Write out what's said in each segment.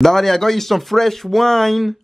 Daddy, I got you some fresh wine.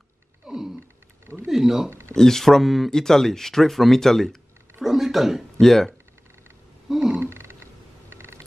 Hmm, you know It's from Italy, straight from Italy. from Italy. Yeah. Hmm.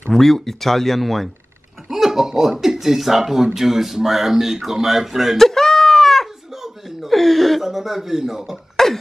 Real Italian wine. No, this is apple juice, my amigo, my friend. it's not vino. It's another vino.